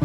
З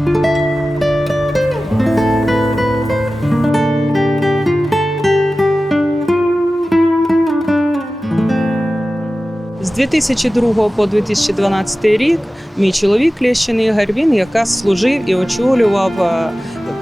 2002 по 2012 рік мій чоловік Лєщин Ігор, він якраз служив і очолював е,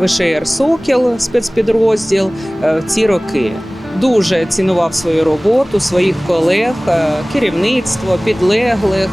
ВШР Сокіл спецпідрозділ е, в ці роки. Дуже цінував свою роботу, своїх колег, е, керівництво, підлеглих.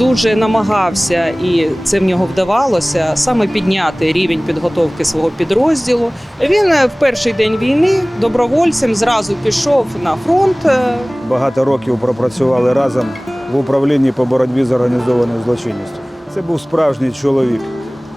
Дуже намагався, і це в нього вдавалося саме підняти рівень підготовки свого підрозділу. Він е, в перший день війни добровольцем зразу пішов на фронт. е, Багато років пропрацювали разом в управлінні по боротьбі з організованою злочинністю. Це був справжній чоловік,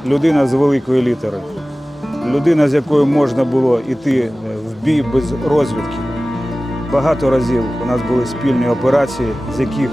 людина з великої літери, людина, з якою можна було йти е, в бій без розвідки. Багато разів у нас були спільні операції, з яких,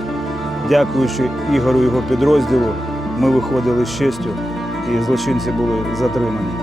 дякуючи Ігорю і його підрозділу, ми виходили з честю і злочинці були затримані.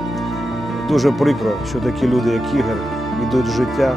Дуже прикро, що такі люди, як Ігор, йдуть життя.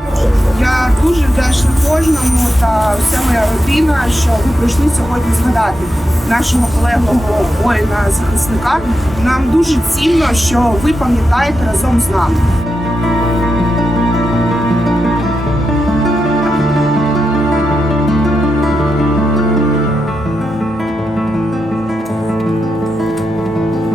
Я дуже вдячна кожному та вся моя родина, що ви прийшли сьогодні згадати нашого полеглого воїна захисника. Нам дуже цінно, що ви пам'ятаєте разом з нами.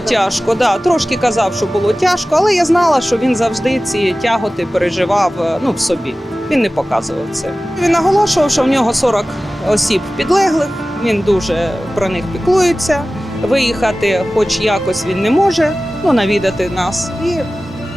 Тяжко, да. Трошки казав, що було тяжко, але я знала, що він завжди ці тяготи переживав е, ну, в собі. Він не показував це. Він наголошував, що в нього 40 осіб підлеглих, він дуже про них піклується. Виїхати, хоч якось він не може, ну навідати нас. І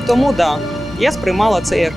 тому да, я сприймала це як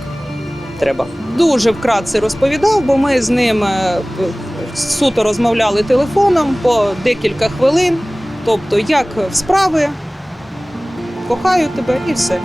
треба. Дуже вкратце розповідав, бо ми з ним е, суто розмовляли телефоном по декілька хвилин. Тобто, як в справи, кохаю тебе і все.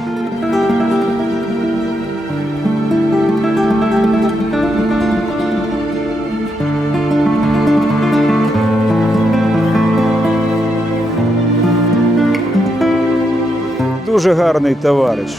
Дуже гарний товариш,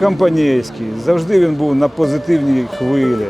компанійський. Завжди він був на позитивній хвилі,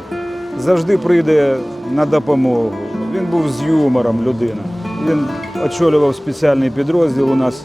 завжди прийде на допомогу. Він був з юмором людина. Він очолював спеціальний підрозділ у нас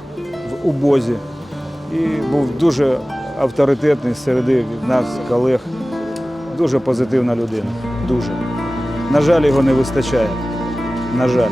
в Убозі і був дуже авторитетний серед нас, колег. Дуже позитивна людина. Дуже. На жаль, його не вистачає. На жаль.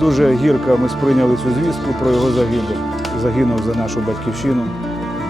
Дуже гірко ми сприйняли цю звістку про його загибель. Загинув за нашу батьківщину,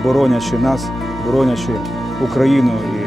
боронячи нас, боронячи Україну і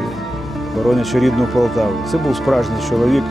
боронячи рідну Полтаву. Це був справжній чоловік,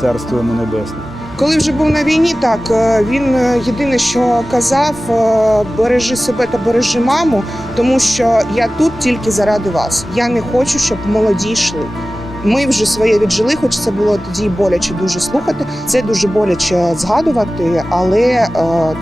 царство йому небесне. Коли вже був на війні, так е, він е, єдине, що казав: е, бережи себе та бережи маму, тому що я тут тільки заради вас. Я не хочу, щоб молоді йшли. Ми вже своє віджили, хоч це було тоді боляче дуже слухати. Це дуже боляче згадувати, але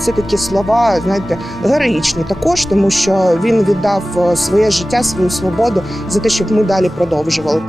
це такі слова, знаєте, героїчні також, тому що він віддав своє життя, свою свободу за те, щоб ми далі продовжували.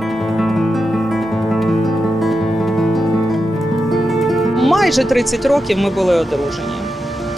Майже 30 років ми були одружені.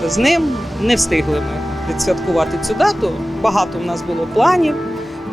З ним не встигли ми відсвяткувати цю дату. Багато в нас було планів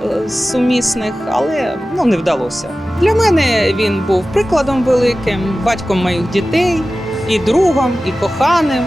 е, сумісних, але ну, не вдалося. Для мене він був прикладом великим, батьком моїх дітей, і другом, і коханим.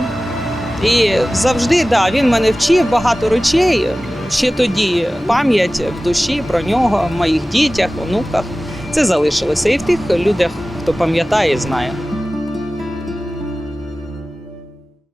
І завжди да, він мене вчив багато речей. Ще тоді пам'ять в душі про нього, моїх дітях, онуках. Це залишилося і в тих людях, хто пам'ятає знає.